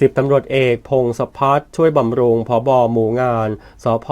สิบตำรวจเอกพงศพัฒน์ช่วยบำรุงพบอหมู่งานสพ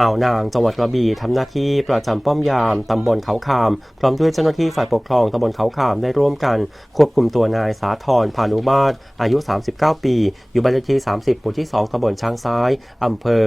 อ่าวนางจังหวัดกระบี่ทำหน้าที่ประจำป้อมยามตำบลเขาคาม พร้อมด้วยเจ้าหน้าที่ฝ่ายปกครองตำบลเขาคามได้ร่วมกัน ควบคุมตัวนายสาธรพานุมาตรอายุ 39 ปี อยู่บ้านเลขที่ 30หมู่ที่ 2ตำบลช้างซ้ายอำเภอ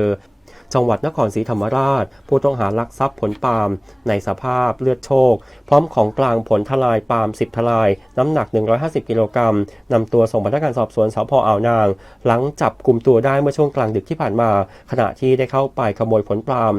จังหวัดนครศรีธรรมราช ผู้ต้องหาลักทรัพย์ผลปาล์มในสภาพเลือดโชคพร้อมของกลางผลทลายปาล์ม10 ทลาย น้ำหนัก 150 กิโลกรัมนำตัวส่งพนักงานสอบสวนสพอ่าวนาง หลังจับกลุ่มตัวได้เมื่อช่วงกลางดึกที่ผ่านมา ขณะที่ได้เข้าไปขโมยผลปาล์ม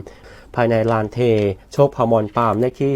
ภายในลานเท โชคพมรปามเลขที่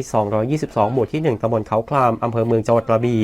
222 หมู่ที่ 1ตำบลเขาคลาม อำเภอเมืองจังหวัดกระบี่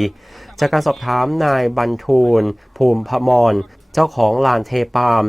จากการสอบถามนายบรรทูล ภูมิพมร เจ้าของลานเทปาม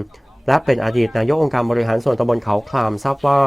และเป็นอดีตนายกองค์การบริหารส่วนตำบลเขาคลามทราบว่า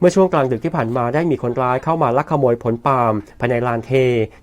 เมื่อช่วงกลางดึกที่ผ่านมาได้มีคนร้ายเข้ามาลักขโมยผลปาล์มภายในลานเท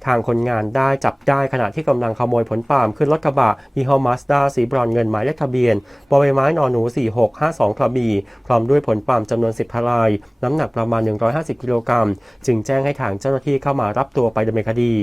ทางคนงานได้จับได้ขณะที่กำลังขโมยผลปาล์มขึ้นรถกระบะยี่ห้อมาสด้าสีบรอนเงินหมายเลขทะเบียนบใบไม้นอนหนู 4652กระบี่พร้อมด้วยผลปาล์มจำนวน 10ทลาย น้ำหนักประมาณ 150 กิโลกรัมจึงแจ้งให้ทางเจ้าหน้าที่เข้ามารับตัวไปดำเนินคดี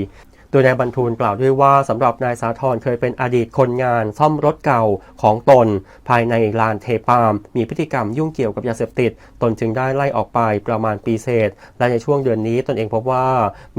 โดยนายบรรทูลกล่าวด้วยว่าสำหรับนายสาธรเคยเป็นอดีตคนงานซ่อมรถเก่าของตน ภายในลานเทปาม มีพฤติกรรมยุ่งเกี่ยวกับยาเสพติด ตนจึงได้ไล่ออกไปประมาณปีเศษ และในช่วงเดือนนี้ตนเองพบว่า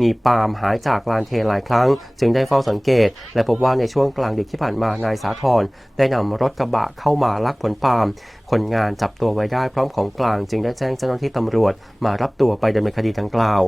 มีปาล์มหายจากลานเทหลายครั้ง จึงได้เฝ้าสังเกต และพบว่าในช่วงกลางดึกที่ผ่านมานายสาธรได้นำรถกระบะเข้ามาลักผลปาล์มคนงานจับตัวไว้ได้พร้อมของกลาง จึงได้แจ้งเจ้าหน้าที่ตำรวจมารับตัวไปดำเนินคดีดังกล่าว